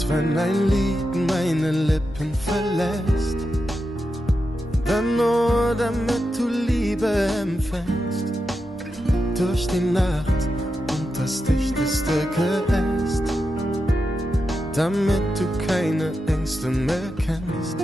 Und wenn ein Lied meine Lippen verlässt, dann nur damit du Liebe empfängst. Durch die Nacht und das dichteste Geäst, damit du keine Ängste mehr kennst.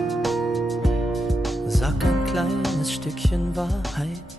Sag ein kleines Stückchen Wahrheit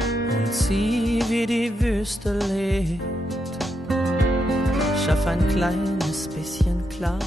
und sieh, wie die Wüste lebt. Schaff ein kleines bisschen Klarheit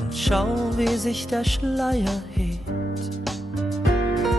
und schau, wie sich der Schleier hebt.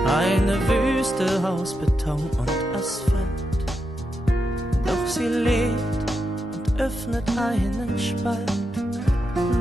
Eine Wüste aus Beton und Asphalt, doch sie lebt und öffnet einen Spalt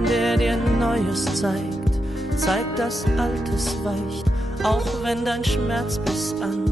der dir Neues zeigt, zeigt, dass Altes weicht, auch wenn dein Schmerz bis an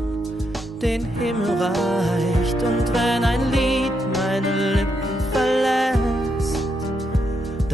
den Himmel reicht. Und wenn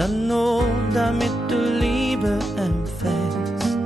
dann nur damit du Liebe empfängst,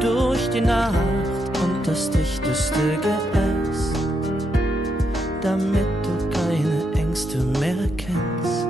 durch die Nacht und das dichteste Geäst, damit du keine Ängste mehr kennst.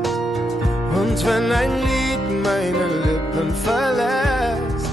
Und wenn ein Lied meine Lippen verlässt,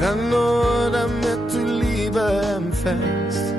dann nur damit du Liebe empfängst.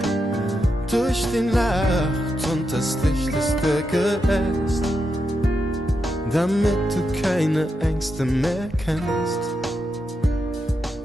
Durch die Nacht und das dichteste Geäst, damit du keine Ängste mehr kennst.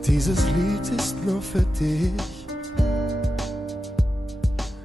Dieses Lied ist nur für dich.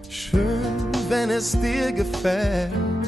Schön, wenn es dir gefällt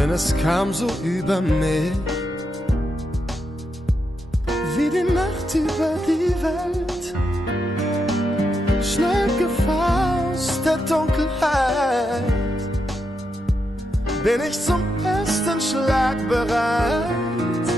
denn es kam so über mich, wie die Nacht über die Welt. Schnell Gefahr der Dunkelheit, bin ich zum ersten Schlag bereit.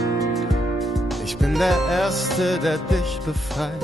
Ich bin der Erste, der dich befreit.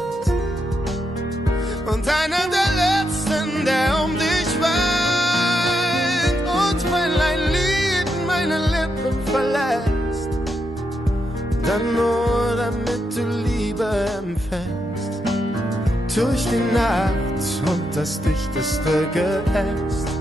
Und einer der Letzten, der um dich weint. Und wenn ein Lied meine Lippen verlässt, dann nur damit du Liebe empfängst. Durch die Nacht und das dichteste Geäst,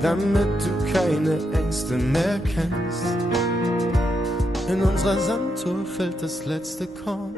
damit du keine Ängste mehr kennst. In unserer Sandtour fällt das letzte Korn.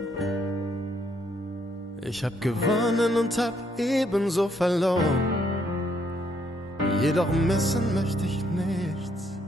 Ich hab gewonnen und hab ebenso verloren. Jedoch missen möchte ich nichts.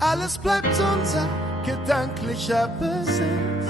Alles bleibt unser gedanklicher Besitz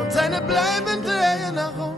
und eine bleibende Erinnerung.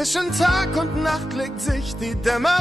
Zwischen Tag und Nacht legt sich die Dämmerung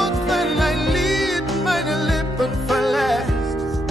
und wenn ein Lied meine Lippen verlässt,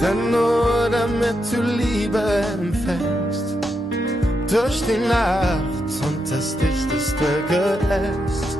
dann nur damit du Liebe empfängst. Durch die Nacht und das dichteste Geäst,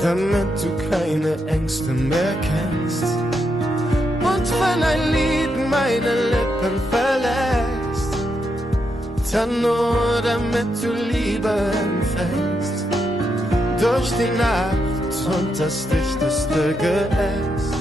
damit du keine Ängste mehr kennst. Und wenn ein Lied meine Lippen verlässt, dann nur damit du Liebe empfängst. Durch die Nacht und das dichteste Geäst,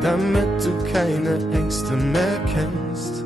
damit du keine Ängste mehr kennst.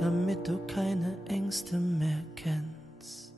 damit du keine Ängste mehr kennst.